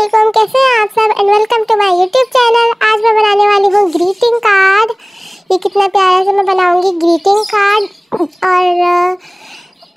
वालेकुम कैसे हैं आप सब? And welcome to my YouTube channel आज मैं बनाने वाली हूँ ग्रीटिंग कार्ड ये कितना प्यारा से मैं बनाऊँगी ग्रीटिंग कार्ड और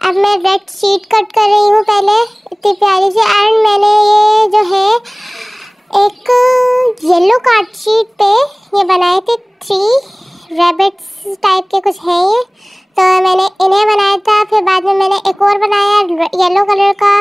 अब मैं रेड शीट कट कर रही हूँ पहले, इतनी प्यारी से। एंड मैंने ये जो है, एक येलो कार्ड शीट पे ये बनाए थे थ्री रेबिट्स टाइप के कुछ हैं ये। तो मैंने इन्हें बनाया था, फिर बाद में मैंने एक और बनाया येलो कलर का।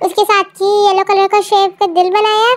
उसके साथ की येलो कलर का शेप का दिल बनाया।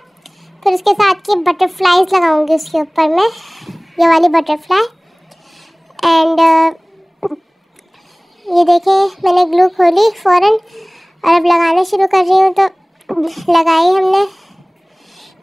फिर उसके साथ की बटरफ्लाईज लगाऊँगी उसके ऊपर में ये वाली बटरफ्लाई एंड uh, ये देखें मैंने ग्लू खोली फ़ौरन और अब लगाना शुरू कर रही हूँ तो लगाई हमने।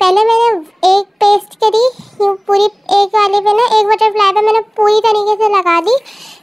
पहले मैंने एक पेस्ट करी यूँ पूरी एक वाले पे ना एक बटरफ्लाई पे मैंने पूरी तरीके से लगा दी।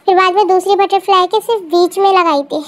फिर बाद में दूसरी बटरफ्लाई के सिर्फ़ बीच में लगाई थी।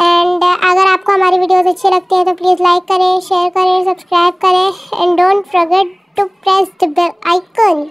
एंड अगर हमारी वीडियोस अच्छी लगती हैं तो प्लीज़ लाइक करें शेयर करें सब्सक्राइब करें and don't forget to press the bell icon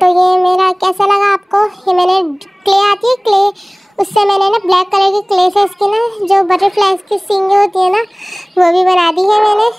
तो ये मेरा कैसा लगा आपको? ये मैंने क्ले आती है क्ले उससे मैंने ना ब्लैक कलर की क्ले से इसकी ना, जो बटरफ्लाइज की सींगे होती है ना, वो भी बना दी है मैंने.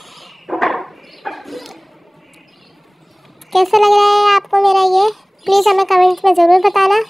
कैसा लग रहा है आपको मेरा ये? प्लीज़ हमें कमेंट में ज़रूर बताना.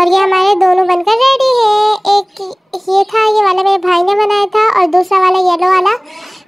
और ये हमारे दोनों बनकर रेडी है। एक ये था, ये वाला मेरे भाई ने बनाया था और दूसरा वाला येलो वाला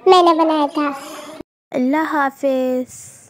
मैंने बनाया था। अल्लाह हाफिज़।